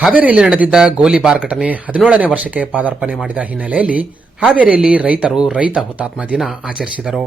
ಹಾವೇರಿಯಲ್ಲಿ ನಡೆದಿದ್ದ ಗೋಲಿಬಾರ್ ಘಟನೆ ಹದಿನೇಳನೇ ವರ್ಷಕ್ಕೆ ಪಾದಾರ್ಪಣೆ ಮಾಡಿದ ಹಿನ್ನೆಲೆಯಲ್ಲಿ ಹಾವೇರಿಯಲ್ಲಿ ರೈತರು ರೈತ ಹುತಾತ್ಮ ದಿನ ಆಚರಿಸಿದರು.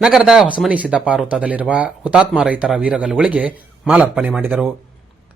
ನಗರದ ಹೊಸಮನಿ ಸಿದ್ದಪ್ಪ ವೃತ್ತದಲ್ಲಿರುವ ಹುತಾತ್ಮ ರೈತರ ವೀರಗಲ್ಲುಗಳಿಗೆ ಮಾಲಾರ್ಪಣೆ ಮಾಡಿದರು.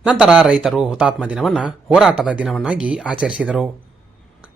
ನಂತರ ರೈತರು ಹುತಾತ್ಮ ದಿನವನ್ನು ಹೋರಾಟದ ದಿನವನ್ನಾಗಿ ಆಚರಿಸಿದರು.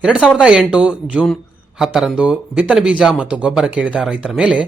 ಎರಡು ಸಾವಿರದ ಎಂಟು ಜೂನ್ ಹತ್ತರಂದು ಬಿತ್ತನೆ ಬೀಜ ಮತ್ತು ಗೊಬ್ಬರ ಕೇಳಿದ ರೈತರ ಮೇಲೆ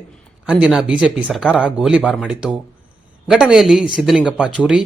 ಅಂದಿನ ಬಿಜೆಪಿ ಸರ್ಕಾರ ಗೋಲಿಬಾರ್ ಮಾಡಿತ್ತು. ಘಟನೆಯಲ್ಲಿ ಸಿದ್ದಲಿಂಗಪ್ಪ ಚೂರಿ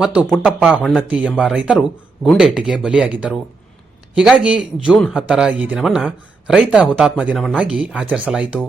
ಮತ್ತು ಪುಟ್ಟಪ್ಪ ಹೊನ್ನತ್ತಿ ಎಂಬ ರೈತರು ಗುಂಡೇಟಿಗೆ ಬಲಿಯಾಗಿದ್ದರು. ಹೀಗಾಗಿ ಜೂನ್ ಹತ್ತರ ಈ ದಿನವನ್ನು ರೈತ ಹುತಾತ್ಮ ದಿನವನ್ನಾಗಿ ಆಚರಿಸಲಾಯಿತು.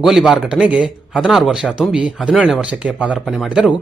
ಗೋಲಿಬಾರ್ ಘಟನೆಗೆ ಹದಿನಾರು ವರ್ಷ ತುಂಬಿ ಹದಿನೇಳನೇ ವರ್ಷಕ್ಕೆ ಪಾದಾರ್ಪಣೆ ಮಾಡಿದರೂ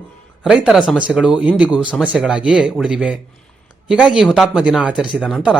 ರೈತರ ಸಮಸ್ಯೆಗಳು ಇಂದಿಗೂ ಸಮಸ್ಯೆಗಳಾಗಿಯೇ ಉಳಿದಿವೆ. ಹೀಗಾಗಿ ಹುತಾತ್ಮ ದಿನ ಆಚರಿಸಿದ ನಂತರ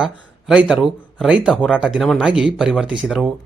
ರೈತರು ರೈತ ಹೋರಾಟ ದಿನವನ್ನಾಗಿ ಪರಿವರ್ತಿಸಿದರು.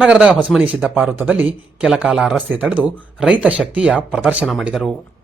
ನಗರದ ಹೊಸಮನಿ ಸಿದ್ದಪ್ಪ ವೃತ್ತದಲ್ಲಿ ಕೆಲಕಾಲ ರಸ್ತೆ ತಡೆದು ರೈತ ಶಕ್ತಿಯ ಪ್ರದರ್ಶನ ಮಾಡಿದರು.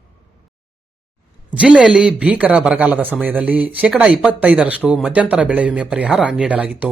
ಜಿಲ್ಲೆಯಲ್ಲಿ ಭೀಕರ ಬರಗಾಲದ ಸಮಯದಲ್ಲಿ ಶೇಕಡ ಇಪ್ಪತ್ತೈದರಷ್ಟು ಮಧ್ಯಂತರ ಬೆಳೆ ವಿಮೆ ಪರಿಹಾರ ನೀಡಲಾಗಿತ್ತು.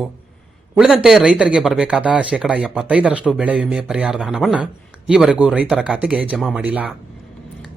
ಉಳಿದಂತೆ ರೈತರಿಗೆ ಬರಬೇಕಾದ ಶೇಕಡ ಎಪ್ಪತ್ತೈದರಷ್ಟು ಬೆಳೆ ವಿಮೆ ಪರಿಹಾರದ ಹಣವನ್ನು ಈವರೆಗೂ ರೈತರ ಖಾತೆಗೆ ಜಮಾ ಮಾಡಿಲ್ಲ.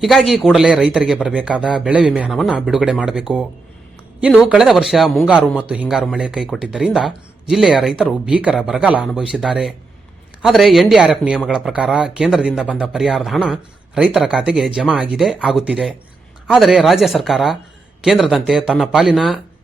ಹೀಗಾಗಿ ಕೂಡಲೇ ರೈತರಿಗೆ ಬರಬೇಕಾದ ಬೆಳೆ ವಿಮೆ ಹಣವನ್ನು ಬಿಡುಗಡೆ ಮಾಡಬೇಕು. ಇನ್ನು ಕಳೆದ ವರ್ಷ ಮುಂಗಾರು ಮತ್ತು ಹಿಂಗಾರು ಮಳೆ ಕೈಕೊಟ್ಟಿದ್ದರಿಂದ ಜಿಲ್ಲೆಯ ರೈತರು ಭೀಕರ ಬರಗಾಲ ಅನುಭವಿಸಿದ್ದಾರೆ. ಆದರೆ ಎನ್ಡಿಆರ್ಎಫ್ ನಿಯಮಗಳ ಪ್ರಕಾರ ಕೇಂದ್ರದಿಂದ ಬಂದ ಪರಿಹಾರದ ಹಣ ರೈತರ ಖಾತೆಗೆ ಜಮಾ ಆಗಿದೆ, ಆಗುತ್ತಿದೆ. ಆದರೆ ರಾಜ್ಯ ಸರ್ಕಾರ ಕೇಂದ್ರದಂತೆ ತನ್ನ ಪಾಲಿನ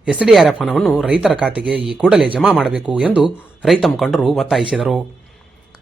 ಎಸ್ಡಿಆರ್ಎಫ್ ಹಣವನ್ನು ರೈತರ ಖಾತೆಗೆ ಈ ಕೂಡಲೇ ಜಮಾ ಮಾಡಬೇಕು ಎಂದು ರೈತ ಮುಖಂಡರು ಒತ್ತಾಯಿಸಿದರು.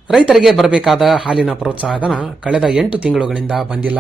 ರೈತರಿಗೆ ಬರಬೇಕಾದ ಹಾಲಿನ ಪ್ರೋತ್ಸಾಹಧನ ಕಳೆದ ಎಂಟು ತಿಂಗಳುಗಳಿಂದ ಬಂದಿಲ್ಲ.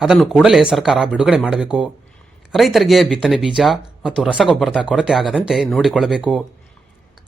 ಅದನ್ನು ಕೂಡಲೇ ಸರ್ಕಾರ ಬಿಡುಗಡೆ ಮಾಡಬೇಕು. ರೈತರಿಗೆ ಬಿತ್ತನೆ ಬೀಜ ಮತ್ತು ರಸಗೊಬ್ಬರದ ಕೊರತೆ ಆಗದಂತೆ ನೋಡಿಕೊಳ್ಳಬೇಕು.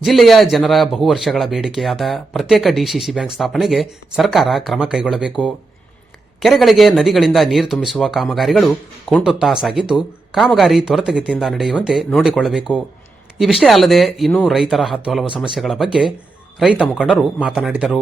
ಜಿಲ್ಲೆಯ ಜನರ ಬಹುವರ್ಷಗಳ ಬೇಡಿಕೆಯಾದ ಪ್ರತ್ಯೇಕ ಡಿಸಿಸಿ ಬ್ಯಾಂಕ್ ಸ್ಥಾಪನೆಗೆ ಸರ್ಕಾರ ಕ್ರಮ ಕೈಗೊಳ್ಳಬೇಕು. ಕೆರೆಗಳಿಗೆ ನದಿಗಳಿಂದ ನೀರು ತುಂಬಿಸುವ ಕಾಮಗಾರಿಗಳು ಕುಂಟುತ್ತಾ ಸಾಗಿದ್ದು ಕಾಮಗಾರಿ ತ್ವರಿತಗತಿಯಿಂದ ನಡೆಯುವಂತೆ ನೋಡಿಕೊಳ್ಳಬೇಕು. ಇವಿಷ್ಟೇ ಅಲ್ಲದೆ ಇನ್ನೂ ರೈತರ ಹತ್ತು ಹಲವು ಸಮಸ್ಯೆಗಳ ಬಗ್ಗೆ ರೈತ ಮುಖಂಡರು ಮಾತನಾಡಿದರು.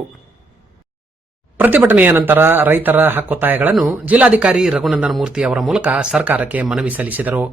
ಪ್ರತಿಭಟನೆಯ ನಂತರ ರೈತರ ಹಕ್ಕೊತ್ತಾಯಗಳನ್ನು ಜಿಲ್ಲಾಧಿಕಾರಿ ರಘುನಂದನ ಮೂರ್ತಿ ಅವರ ಮೂಲಕ ಸರ್ಕಾರಕ್ಕೆ ಮನವಿ ಸಲ್ಲಿಸಿದರು.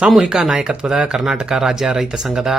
ಸಾಮೂಹಿಕ ನಾಯಕತ್ವದ ಕರ್ನಾಟಕ ರಾಜ್ಯ ರೈತ ಸಂಘದ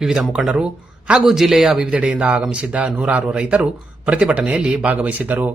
ವಿವಿಧ ಮುಖಂಡರು ಹಾಗೂ ಜಿಲ್ಲೆಯ ವಿವಿಧೆಡೆಯಿಂದ ಆಗಮಿಸಿದ್ದ ನೂರಾರು ರೈತರು ಪ್ರತಿಭಟನೆಯಲ್ಲಿ ಭಾಗವಹಿಸಿದ್ದರು.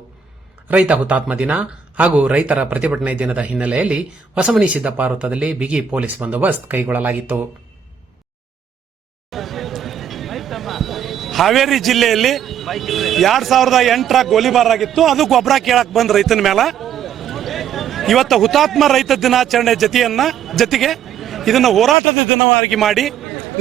ರೈತ ಹುತಾತ್ಮ ದಿನ ಹಾಗೂ ರೈತರ ಪ್ರತಿಭಟನೆ ದಿನದ ಹಿನ್ನೆಲೆಯಲ್ಲಿ ಹೊಸಮನಿ ಸಿದ್ದಪ್ಪ ಬಿಗಿ ಪೊಲೀಸ್ ಬಂದೋಬಸ್ತ್ ಕೈಗೊಳ್ಳಲಾಗಿತ್ತು. ಹಾವೇರಿ ಜಿಲ್ಲೆಯಲ್ಲಿ ಎರಡ್ ಸಾವಿರದ ಎಂಟರ ಗೋಲಿಬಾರ್ ಆಗಿತ್ತು. ಅದು ಗೊಬ್ಬರ ಕೇಳಕ್ ಬಂದ ರೈತನ ಮೇಲೆ ಇವತ್ತು ಹುತಾತ್ಮ ರೈತ ದಿನಾಚರಣೆ ಜತೆಯನ್ನ, ಜೊತೆಗೆ ಇದನ್ನ ಹೋರಾಟದ ದಿನವಾಗಿ ಮಾಡಿ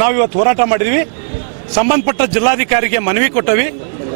ನಾವು ಇವತ್ತು ಹೋರಾಟ ಮಾಡಿದ್ವಿ. ಸಂಬಂಧಪಟ್ಟ ಜಿಲ್ಲಾಧಿಕಾರಿಗೆ ಮನವಿ ಕೊಟ್ಟವಿ.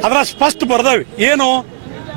ಅದರ ಸ್ಪಷ್ಟ ಬರೆದವಿ. ಏನು?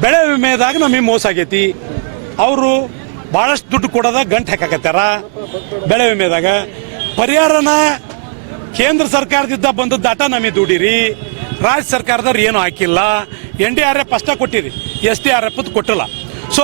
ಬೆಳೆ ವಿಮೆದಾಗ ನಮಗೆ ಮೋಸ ಆಗೈತಿ. ಅವರು ಬಹಳಷ್ಟು ದುಡ್ಡು ಕೊಡೋದ ಗಂಟು ಹಾಕಾಕತ್ತಾರ. ಬೆಳೆ ವಿಮೆದಾಗ ಪರಿಹಾರನ ಕೇಂದ್ರ ಸರ್ಕಾರದಿಂದ ಬಂದ ದಾಟ ನಮಗೆ ದುಡಿರಿ. ರಾಜ್ಯ ಸರ್ಕಾರದವ್ರು ಏನು ಹಾಕಿಲ್ಲ. ಎನ್ ಡಿ ಆರ್ ಎಫ್ ಅಷ್ಟ ಕೊಟ್ಟಿರಿ ಎಸ್ ಡಿ ಆರ್ ಎಫ್ ಕೊಟ್ಟಿಲ್ಲ. So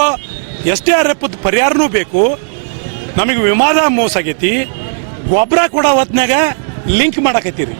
S D R F ಪರಿಹಾರನೂ ಬೇಕು. ನಮಗೆ ವಿಮಾದ ಮೋಸ ಆಗೈತಿ. ಗೊಬ್ಬರ ಕೊಡೋ ಹೊತ್ನಾಗ ಲಿಂಕ್ ಮಾಡಕತ್ತೀರಿ.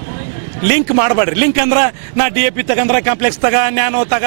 ಲಿಂಕ್ ಮಾಡಬೇಡ್ರಿ. ಲಿಂಕ್ ಅಂದ್ರೆ ನಾ ಡಿ ಎ ಪಿ ತಗಂದ್ರೆ ಕಾಂಪ್ಲೆಕ್ಸ್ ತಗ ನ್ಯಾನೋ ತಗ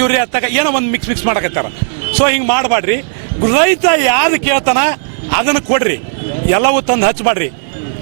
ಯೂರಿಯಾ ತಗ, ಏನೋ ಒಂದು ಮಿಕ್ಸ್ ಮಿಕ್ಸ್ ಮಾಡಕತ್ತಾರ. ಸೊ ಹಿಂಗೆ ಮಾಡಬೇಡ್ರಿ. ರೈತ ಯಾರು ಕೇಳ್ತಾನ, ಅದನ್ನು ಕೊಡ್ರಿ. ಎಲ್ಲವೂ ತಂದು ಹಚ್ಚಬೇಡ್ರಿ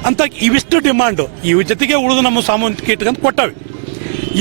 ಅಂತ ಇವಿಷ್ಟು ಡಿಮಾಂಡು ಇವ್ ಜೊತೆಗೆ ಉಳಿದು ನಮ್ಮ ಸಾಮೂಹಿಕ ಇಟ್ಕೊಂಡು ಕೊಟ್ಟವಿ.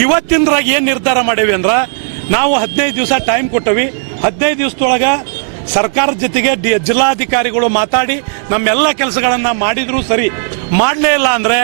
ಇವತ್ತಿನದ್ರಾಗ ಏನು ನಿರ್ಧಾರ ಮಾಡೇವಿ ಅಂದ್ರೆ, ನಾವು ಹದಿನೈದು ದಿವಸ ಟೈಮ್ ಕೊಟ್ಟವಿ. ಹದಿನೈದು ದಿವಸದೊಳಗೆ ಸರ್ಕಾರದ ಜೊತೆಗೆ ಡಿ ಜಿಲ್ಲಾಧಿಕಾರಿಗಳು ಮಾತಾಡಿ, ನಮ್ಮೆಲ್ಲ ಕೆಲಸಗಳನ್ನು ಮಾಡಿದ್ರು ಸರಿ. ಮಾಡಲೇ ಇಲ್ಲ ಅಂದರೆ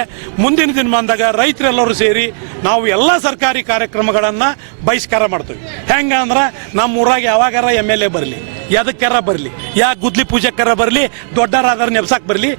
ಮುಂದಿನ ದಿನ ಬಂದಾಗ ರೈತರೆಲ್ಲರೂ ಸೇರಿ ನಾವು ಎಲ್ಲ ಸರ್ಕಾರಿ ಕಾರ್ಯಕ್ರಮಗಳನ್ನು ಬಹಿಷ್ಕಾರ ಮಾಡ್ತೀವಿ. ಹೆಂಗೆ ಅಂದ್ರೆ ನಮ್ಮ ಊರಾಗ ಯಾವಾಗಾರ ಎಂ ಎಲ್ ಎ ಬರಲಿ ಎದಕ್ಕಾರ ಬರಲಿ, ಯಾ ಗುದ್ಲಿ ಪೂಜೆಕ್ಕಾರ ಬರಲಿ ದೊಡ್ಡರಾದಾರ ನೆಬ್ಸಾಕ್ ಬರಲಿ,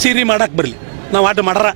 ಸೀರಿ ಮಾಡಕ್ಕೆ ಬರಲಿ. ನಾವು ಅಡ್ಡ ಮಾಡ್ರ.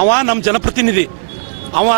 ಅವ ನಮ್ಮ ಜನಪ್ರತಿನಿಧಿ. ಅವ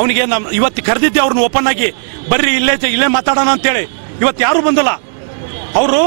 ಅವನಿಗೆ ನಮ್ಮ ಇವತ್ತು ಕರೆದಿದ್ದೆ ಅವ್ರನ್ನ ಓಪನ್ ಆಗಿ, ಬರ್ರಿ ಇಲ್ಲೇ ಇಲ್ಲೇ ಮಾತಾಡೋಣ ಅಂತೇಳಿ. ಇವತ್ತು ಯಾರು ಬಂದಿಲ್ಲ. ಅವರು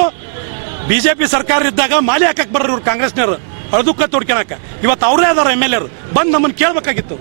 ಬಿಜೆಪಿ ಸರ್ಕಾರ ಇದ್ದಾಗ ಮಾಲಿ ಹಾಕಕ್ಕೆ ಬರ್ರಿ ಇವ್ರು ಕಾಂಗ್ರೆಸ್ನವ್ರು. ಅಳ್ದುಕ್ಕ ತೋಡ್ಕೊಳಕ ಇವತ್ತು ಅವರೇ ಅದಾರ ಎಂ ಎಲ್ ಎರು. ಬಂದು ನಮ್ಮನ್ನು ಕೇಳ್ಬೇಕಾಗಿತ್ತು.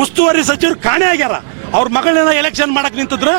ಉಸ್ತುವಾರಿ ಸಚಿವರು ಕಾಣೆ ಆಗ್ಯಾರ. ಅವ್ರ ಮಗಳನ್ನ ಎಲೆಕ್ಷನ್ ಮಾಡಕ್ ನಿಂತಿದ್ರು.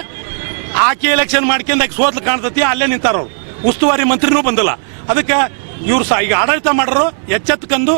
ಆಕೆ ಎಲೆಕ್ಷನ್ ಮಾಡ್ಕೊಂಡ್ ಆಕೆ ಸೋತ್ಲು ಕಾಣ್ತತಿ, ಅಲ್ಲೇ ನಿಂತಾರ ಅವ್ರು. ಉಸ್ತುವಾರಿ ಮಂತ್ರಿನೂ ಬಂದಿಲ್ಲ. ಅದಕ್ಕೆ ಇವ್ರು ಸಹ ಈಗ ಆಡಳಿತ ಮಾಡೋರು ಎಚ್ಚೆತ್ಕೊಂಡು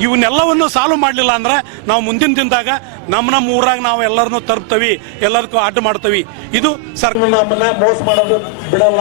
ಇವನ್ನೆಲ್ಲವನ್ನು ಸಾಲ್ವ್ ಮಾಡಲಿಲ್ಲ ಅಂದ್ರೆ ನಾವು ಮುಂದಿನ ದಿನದಾಗ ನಮ್ಮ ನಮ್ಮ ಊರಾಗ ನಾವು ಎಲ್ಲರನ್ನೂ ತರ್ತೀವಿ ಎಲ್ಲದಕ್ಕೂ ಅಡ್ಡ ಮಾಡ್ತೀವಿ. ಇದು ಸರ್ಕಾರ ನಮ್ಮನ್ನ ಮೋಸ ಮಾಡೋದು ಬಿಡಲ್ಲ.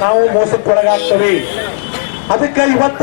ನಾವು ಮೋಸಕ್ಕೆ ಒಳಗಾಗ್ತೀವಿ. ಅದಕ್ಕೆ ಇವತ್ತ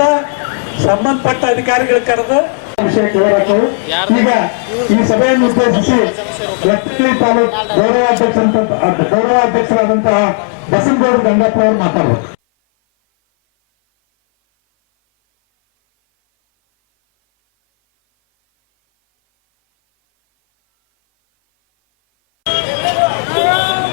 ಸಂಬಂಧಪಟ್ಟ ಅಧಿಕಾರಿಗಳ ಕರೆದು ವಿಷಯ ಕೇಳಬೇಕು. ಈಗ ಈ ಸಭೆಯನ್ನು ಉದ್ದೇಶಿಸಿ ಎತ್ತಳ್ಳಿ ತಾಲೂಕ್ ಗೌರವಾಧ್ಯಕ್ಷ ಗೌರವಾಧ್ಯಕ್ಷರಾದಂತಹ ಬಸನಗೌಡ ಗಂಗಪ್ಪ ಅವರು ಮಾತಾಡಬೇಕು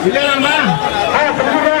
ಹಾ, ಪ್ರಭುಗಳ.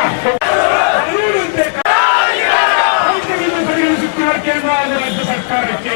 ರೈತರನ್ನು ಪರಿಗಣಿಸುತ್ತಿರುವ ಕೇಂದ್ರ ಹಾಗೂ ರಾಜ್ಯ ಸರ್ಕಾರಕ್ಕೆ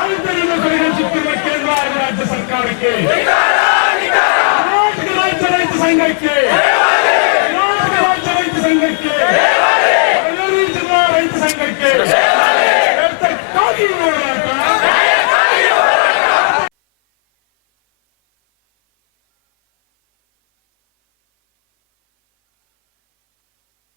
ರೈತರನ್ನು ಪರಿಗಣಿಸುತ್ತಿರುವ ಕೇಂದ್ರ ಹಾಗೂ ರಾಜ್ಯ ಸರ್ಕಾರಕ್ಕೆ ಕರ್ನಾಟಕ ರಾಜ್ಯ ರೈತ ಸಂಘಕ್ಕೆ ಕರ್ನಾಟಕ ರಾಜ್ಯ ರೈತ ಸಂಘಕ್ಕೆ ಬೆಳಗಾವಿ ಜಿಲ್ಲಾ ರೈತ ಸಂಘಕ್ಕೆ ರೈತಕ್ಕಾಗಿ ಹೋರಾಟ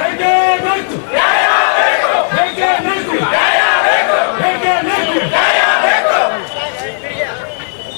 ಬೇಕೇ ಬೇಕು. ಬೇಕೇ ಬೇಕು. ಬೇಕೇ ಬೇಕು.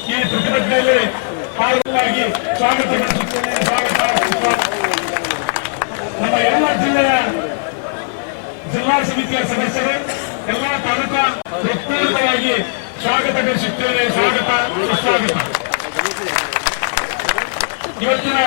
ಈ ಪ್ರತಿಭಟನೆಯಲ್ಲಿ ಪಾಲ್ಗೊಳ್ಳಾಗಿ ಸ್ವಾಗತ ಪಡಿಸುತ್ತೇನೆ ಸ್ವಾಗತ ಸ್ವಾಗತ. ನಮ್ಮ ಎಲ್ಲ ಜಿಲ್ಲೆಯ ಜಿಲ್ಲಾ ಸಮಿತಿಯ ಸದಸ್ಯರು ಎಲ್ಲ ತಾಲೂಕಾ ಪ್ರತ್ಯೇಕವಾಗಿ ಸ್ವಾಗತ ಗಳಿಸುತ್ತೇವೆ ಸ್ವಾಗತ ಸುಸ್ವಾಗತ. ಇವತ್ತಿನ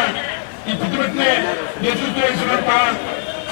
ಈ ಪ್ರತಿಭಟನೆ ನೇತೃತ್ವ ವಹಿಸಿರುವಂತಹ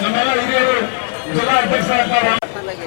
ನಮ್ಮೆಲ್ಲ ಹಿರಿಯರು ಜಿಲ್ಲಾ ಅಧ್ಯಕ್ಷರಾದ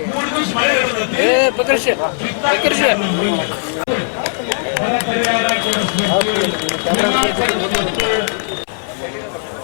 ಮೂರು ದಿವಸ ಮಳೆ ಇರ್ತೈತಿ ಬರ ಪರಿಹಾರ ಕೊಡಿಸ್ಬೇಕು.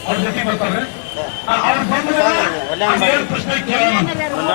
ಅವ್ರ ಜೊತೆ ಬರ್ತಾರೆ ಆ, ಅವ್ರು ಬಂದ್ರೆ ಅದೇನ್ ಪ್ರಶ್ನೆ ಕೇಳೋಣ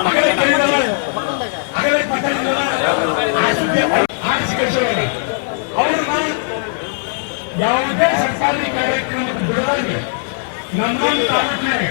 ಆಗಲೇ ಕೇಳಿದಲ್ಲ ಆಗಲೇ ಮಾತಾಡಿದಲ್ಲ ಆರಿಸಿ ಆರಿಸಿ ಕಳಿಸೋಣ ಅವ್ರನ್ನ ಯಾವುದೇ ಸರ್ಕಾರಿ ಕಾರ್ಯಕ್ರಮಕ್ಕೆ ಬಿಡದಂಗೆ ನಮ್ಮ ತಾಲೂಕಿನಾಗ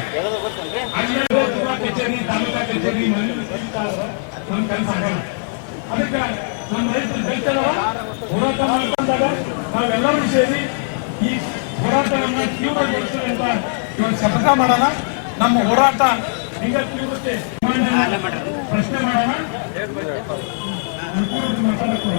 ಅಲ್ಲೇ ಜಿಲ್ಲಾ ಕಚೇರಿ ತಾಲೂಕಾ ಕಚೇರಿ ಮನೆ ನಮ್ಮ ಕೆಲಸ ಆಗಲ್ಲ ಅದಕ್ಕೆ ನಮ್ಮ ರೈತರು ಬೆಳ್ತಾರವ ಹೋರಾಟ ಮಾಡ್ಕೊಂಡಾಗ ನಾವೆಲ್ಲರೂ ಸೇರಿ ಈ ಹೋರಾಟವನ್ನು ತೀವ್ರಗೊಳಿಸಲು ಅಂತ ಇವತ್ತು ಶಪಥ ಮಾಡೋಣ. ನಮ್ಮ ಹೋರಾಟ ಹಿಂಗ ತೀವ್ರತೆ ಪ್ರಶ್ನೆ ಮಾಡೋಣ. ಅವಶ್ಯಕತೆ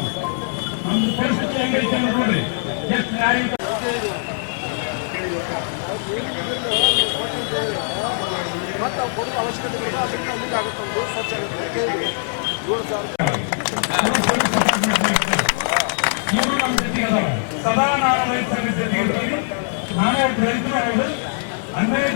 ಪರಿಸ್ಥಿತಿ ಹೆಂಗೈತೆ ನೋಡ್ರಿ. ಎಷ್ಟು ನ್ಯಾಯ ಇವರು ನಮ್ಮ ಸದಾ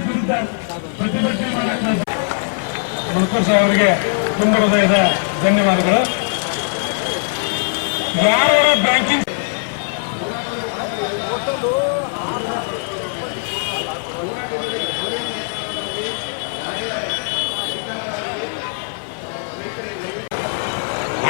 ವಿರುದ್ಧ ಪ್ರತಿಭಟನೆ ಅವರಿಗೆ ತುಂಬ ಹೃದಯದ ಧನ್ಯವಾದಗಳು. ಯಾರ ಬ್ಯಾಂಕಿಂಗ್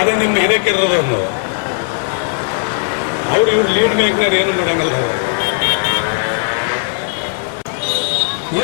ಅದೇ ನಿಮ್ಮ ಹಿರೇಕಿರೋದು ಅನ್ನೋದು ಅವ್ರು ಇವ್ರು ಲೀಡ್ ಬ್ಯಾಂಕ್ನವ್ರು ಏನು ಮಾಡಂಗಿಲ್ಲ. ಅವ್ರು.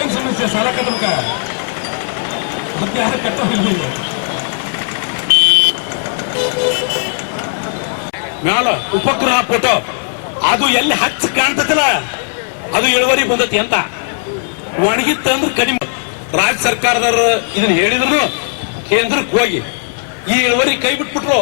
ಏನ್ ಸಮಸ್ಯೆ? ಸಾಲ ಕಟ್ಟಬೇಕ? ಮತ್ತೆ ಯಾರು ಕಟ್ಟೋದಿಲ್ಲ ಮ್ಯಾಲ ಉಪಗ್ರಹ ಫೋಟೋ. ಅದು ಎಲ್ಲಿ ಹಚ್ಚ ಕಾಣ್ತದಲ್ಲ ಅದು ಇಳುವರಿ ಬಂದತಿ ಅಂತ. ಒಣಗಿತ್ತಂದ್ರೆ ಕಡಿಮೆ. ರಾಜ್ಯ ಸರ್ಕಾರದವರು ಇದನ್ನ ಹೇಳಿದ್ರು, ಕೇಂದ್ರಕ್ಕೆ ಹೋಗಿ. ಈ ಇಳುವರಿ ಕೈ ಬಿಟ್ಬಿಟ್ರು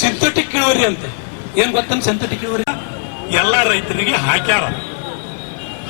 ಸಿಂಥೆಟಿಕ್ ಇಳುವರಿ ಅಂತ. ಏನ್ ಗೊತ್ತನ್ ಸಿಂಥೆಟಿಕ್ ಇಳುವರಿ? ಎಲ್ಲ ರೈತರಿಗೆ ಹಾಕ್ಯಾರ.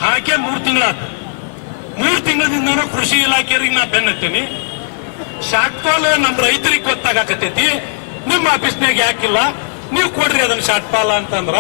ಹಾಕ್ಯ ಮೂರ್ ತಿಂಗಳಾದ ಮೂರ್ ತಿಂಗಳಿಂದ ಕೃಷಿ ಇಲಾಖೆಯರಿಗೆ ನಾ ಬೆನ್ನತ್ತೀನಿ ಶಾರ್ಟ್ ಫಾಲ್ ನಮ್ಮ ರೈತರಿಗೆ ಗೊತ್ತಾಗಕತ್ತೈತಿ. ನಿಮ್ಮ ಆಫೀಸ್ನಾಗ ಯಾಕಿಲ್ಲ? ನೀವು ಕೊಡ್ರಿ ಅದನ್ನ ಶಾರ್ಟ್ ಫಾಲ್ ಅಂತಂದ್ರ.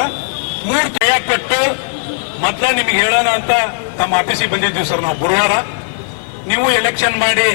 ಮೂರ್ ಕೈಯಾಗ ಕೊಟ್ಟು ಮೊದ್ಲ ನಿಮಗೆ ಹೇಳೋಣ ಅಂತ ತಮ್ಮ ಆಫೀಸಿಗೆ ಬಂದಿದ್ದೀವಿ ಸರ್ ನಾವು ಗುರುವಾರ. ನೀವು ಎಲೆಕ್ಷನ್ ಮಾಡಿ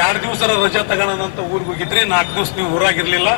ಎರಡು ದಿವಸ ರಜಾ ತಗೋಣ ಅಂತ ಊರಿಗೆ ಹೋಗಿದ್ರಿ ನಾಲ್ಕು ದಿವಸ ನೀವು ಊರಾಗಿರ್ಲಿಲ್ಲ.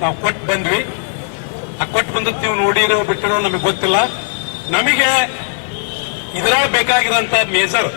ನಾವು ಕೊಟ್ಟು ಬಂದ್ವಿ. ಆ ಕೊಟ್ಟು ಬಂದದ್ದು ನೀವು ನೋಡಿರೋ ಬಿಟ್ಟಿರೋ ನಮಗೆ ಗೊತ್ತಿಲ್ಲ. ನಮಗೆ ಇದರ ಬೇಕಾಗಿರೋಂತ ಮೇಜರ್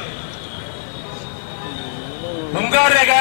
ಮುಂಗಾರ್ಯಾಗ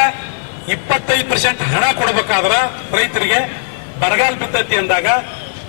ಇಪ್ಪತ್ತೈದು ಪರ್ಸೆಂಟ್ ಹಣ ಕೊಡ್ಬೇಕಾದ್ರ ರೈತರಿಗೆ ಬರಗಾಲ ಬಿತ್ತತಿ ಅಂದಾಗ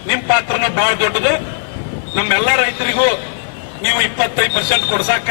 ನಿಮ್ ಪಾತ್ರನ ಬಹಳ ದೊಡ್ಡದು. ನಮ್ಮೆಲ್ಲ ರೈತರಿಗೂ ನೀವು ಇಪ್ಪತ್ತೈದು ಪರ್ಸೆಂಟ್ ಕೊಡ್ಸಾಕ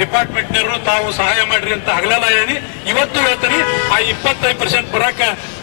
ಡಿಪಾರ್ಟ್ಮೆಂಟ್ನವರು ತಾವು ಸಹಾಯ ಮಾಡ್ರಿ ಅಂತ ಹಗಲೆಲ್ಲ ಹೇಳಿ ಇವತ್ತು ಹೇಳ್ತೀನಿ, ಆ ಇಪ್ಪತ್ತೈದು ಪರ್ಸೆಂಟ್ ಬರಕ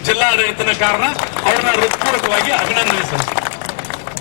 ಜಿಲ್ಲಾಡಳಿತನ ಕಾರಣ, ಅವ್ರನ್ನ ಹೃತ್ಪೂರ್ವಕವಾಗಿ ಅಭಿನಂದನೆ ಸಲ್ಲಿಸ್ತೀನಿ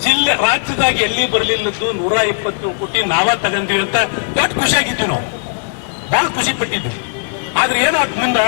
ಜಿಲ್ಲೆ, ರಾಜ್ಯದಾಗ ಎಲ್ಲಿ ಬರಲಿಲ್ಲದ್ದು ನೂರ ಇಪ್ಪತ್ತೇಳು ಕೋಟಿ ನಾವ ತಗಂತೀವಿ ಅಂತ ದೊಡ್ಡ ಖುಷಿಯಾಗಿದ್ವಿ ನಾವು. ಬಹಳ ಖುಷಿ ಪಟ್ಟಿದ್ವಿ. ಆದ್ರೆ ಏನಾಯ್ತು ಮುಂದ?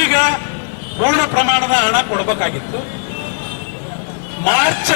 ಈಗ ಪೂರ್ಣ ಪ್ರಮಾಣದ ಹಣ ಕೊಡಬೇಕಾಗಿತ್ತು. ಮಾರ್ಚ್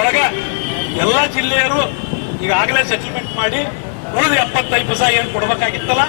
ಒಳಗ ಎಲ್ಲ ಜಿಲ್ಲೆಯರು ಈಗಾಗಲೇ ಸೆಟಲ್ಮೆಂಟ್ ಮಾಡಿ ಉಳಿದ ಎಪ್ಪತ್ತೈದು ಪೈಸಾ ಏನ್ ಕೊಡ್ಬೇಕಾಗಿತ್ತಲ್ಲ,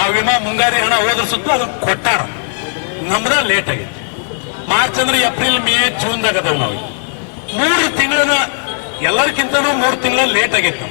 ಆ ವಿಮಾ ಮುಂಗಾರಿ ಹಣ ಹೋದ್ರ ಸುತ್ತ ಅದನ್ನ ಕೊಟ್ಟಾರ. ನಮ್ದ ಲೇಟ್ ಆಗಿತ್ತು ಮಾರ್ಚ್ ಅಂದ್ರೆ ಏಪ್ರಿಲ್, ಮೇ ಜೂನ್ ಅದಾವ ನಾವು. ಮೂರು ತಿಂಗಳನ್ನ ಎಲ್ಲರಿಗಿಂತನೂ ಮೂರು ತಿಂಗಳ ಲೇಟ್ ಆಗಿತ್ತು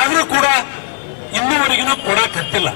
ಆದ್ರೂ ಕೂಡ ಇನ್ನೂವರೆಗಿನ ಕೊಡಕ್ ಹತ್ತಿಲ್ಲ.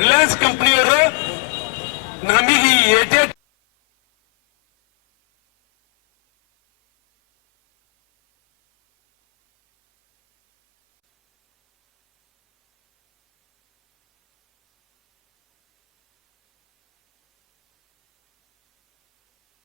ರಿಲಯನ್ಸ್ ಕಂಪ್ನಿಯವರು ನಮಗೆ ಈ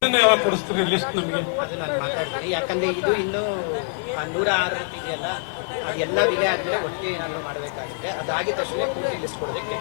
ಯಾವಾಗ ಕೊಡಿಸ್ತೀರಿ ಲಿಸ್ಟ್ ನಮಗೆ? ಅದು ನಾನು ಮಾತಾಡ್ತೀನಿ. ಯಾಕಂದ್ರೆ ಇದು ಇನ್ನು ಆ ನೂರ ಆರು ಇದೆಯಲ್ಲ ಅದೆಲ್ಲ ವಿಲೆ ಆದ್ಮೇಲೆ ಒಟ್ಟಿಗೆ ಏನಾದ್ರು ಮಾಡಬೇಕಾಗುತ್ತೆ. ಅದಾಗಿದ ತಕ್ಷಣ ಪೂರ್ತಿ ಲಿಸ್ಟ್ ಕೊಡೋದಕ್ಕೆ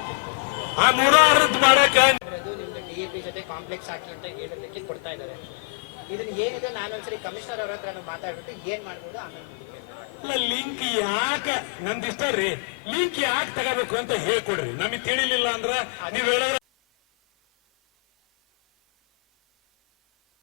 ಆ ನೂರ ಅರವತ್ತು ಮಾಡಕ ಅದು ನಿಮ್ದು ಡಿ ಎ ಪಿ ಜೊತೆ ಕಾಂಪ್ಲೆಕ್ಸ್ ಹಾಕಿ ಅಂತ ಹೇಳೋದಕ್ಕೆ ಕೊಡ್ತಾ ಇದ್ದಾರೆ. ಇದನ್ನ ಏನಿದೆ ನಾನು ಒಂದ್ಸರಿ ಕಮಿಷನರ್ ಅವ್ರ ಹತ್ರ ಮಾತಾಡ್ಬಿಟ್ಟು ಏನ್ ಮಾಡ್ಬೋದು ಆಮೇಲೆ ಇಲ್ಲ ಲಿಂಕ್ ಯಾಕ? ನಂದಿಷ್ಟ ರೀ. ಲಿಂಕ್ ಯಾಕೆ ತಗೋಬೇಕು ಅಂತ ಹೇಳ್ಕೊಡ್ರಿ. ನಮಗೆ ತಿಳಿಲಿಲ್ಲ ಅಂದ್ರ ನೀವ್ ಹೇಳಿದ್ರೆ